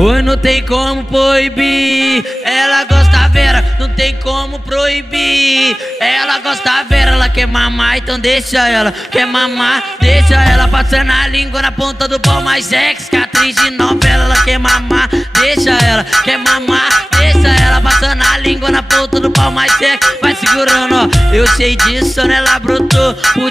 Oi, não tem como proibir. Ela gosta vera, não tem como proibir. Ela gosta vera, ela quer mamar, então deixa ela. Quer mamar, deixa ela passando a língua na ponta do pau mais ex. Que de novela, ela quer mamar, deixa ela. Quer mamar, deixa ela passando a língua na ponta do pau mais ex. Vai segurando, ó. Eu sei disso, né? Ela brotou por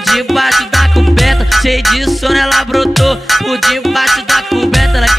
debaixo da coberta. Sei disso, né? Ela brotou por debaixo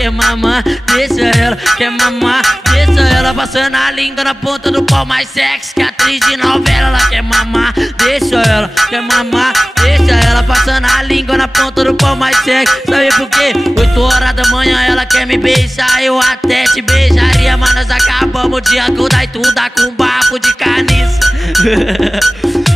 quer mamar, deixa ela. Quer mamar, deixa ela passando a língua na ponta do pau mais sexy. Que atriz de novela, ela quer mamar, deixa ela. Quer mamar, deixa ela passando a língua na ponta do pau mais sexy. Sabe por quê? 8 horas da manhã ela quer me beijar. Eu até te beijaria, mas nós acabamos dia todo. Aí tu dá com bafo de carniça.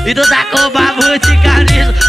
E tu tá com de carniça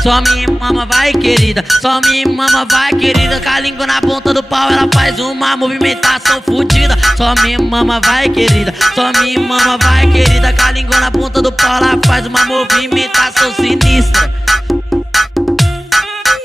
Só me mama, vai querida Só me mama, vai querida Com a língua na ponta do pau Ela faz uma movimentação fodida Só me mama, vai querida Só me mama, vai querida Com a língua na ponta do pau Ela faz uma movimentação sinistra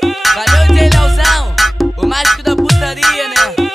Valeu, J. Leozão, o mágico da putaria, né?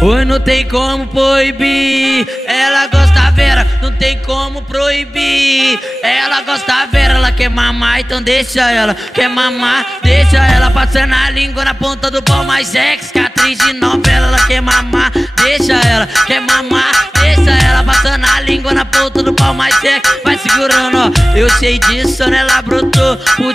Oi, não tem como proibir. Ela gosta vera, não tem como proibir. Ela gosta vera, quer mamar, então deixa ela. Quer mamar, deixa ela passando a língua na ponta do pau mais ex. Que de novela, ela quer mamar, deixa ela. Quer mamar, deixa ela passando a língua na ponta do pau mais ex. Vai segurando, ó. Eu sei disso, né? Ela brotou por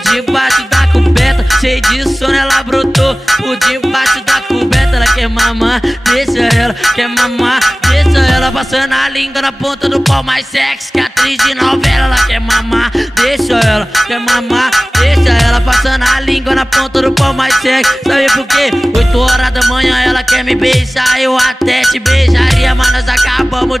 debaixo da coberta. Sei disso, né? Ela brotou por debaixo da coberta. Quer mamar, deixa ela. Quer mamar, deixa ela passando a língua na ponta do pau mais sexy. Que atriz de novela, ela quer mamar, deixa ela. Quer mamar, deixa ela passando a língua na ponta do pau mais sexy. Sabe por quê? 8 horas da manhã ela quer me beijar. Eu até te beijaria, mas nós acabamos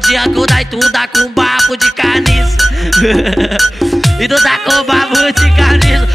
dia todo. Aí tu dá com bafo de carniça. E tu tá com de carniça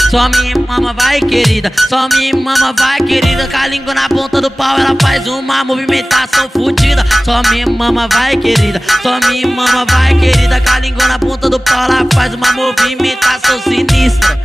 Só me mama, vai querida. Só me mama, vai querida. Com a língua na ponta do pau Ela faz uma movimentação fodida. Só me mama, vai querida. Só me mama, vai querida. Com a língua na ponta do pau Ela faz uma movimentação sinistra.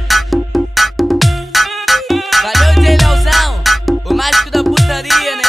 Valeu, J. Leozão, o mágico da putaria, né?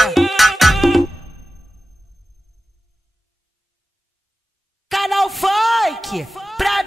Canal Funk,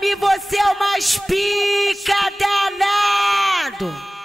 mim você é o mais pica danado.